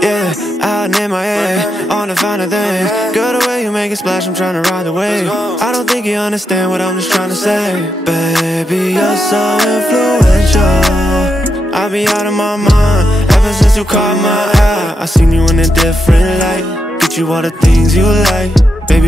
Yeah, out in my head, on the finer things Girl, the way you make it splash, I'm trying to ride the wave. I don't think you understand what I'm just trying to say. Baby, you're so influential. I be out of my mind, ever since you caught my eye. I seen you in a different light. Get you all the things you like. Baby,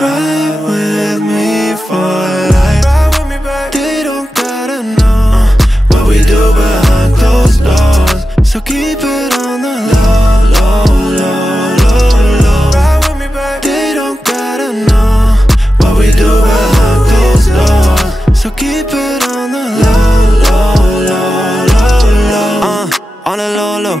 ride with me for life. Ride with me, babe. They don't gotta know What we do behind closed doors. So keep it on the low, low, low, low, low. Ride with me, babe. They don't gotta know What we do behind closed doors. So keep it on the low, low, low, low, low. Uh, on the low, low.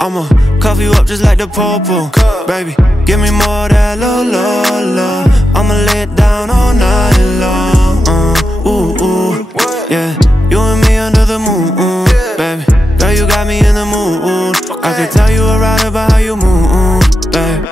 I'ma cuff you up just like the popo Baby, give me more that low, low, low I'ma lay it down all night long. Uh, ooh, ooh, yeah. You and me under the moon, baby. Girl, you got me in the mood. I could tell you a ride about how you move, baby.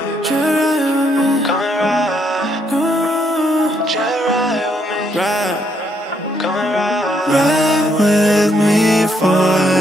Ride with me for